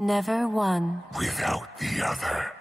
Never one. without the other.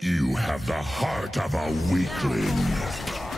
You have the heart of a weakling.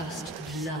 First blood.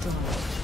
진짜.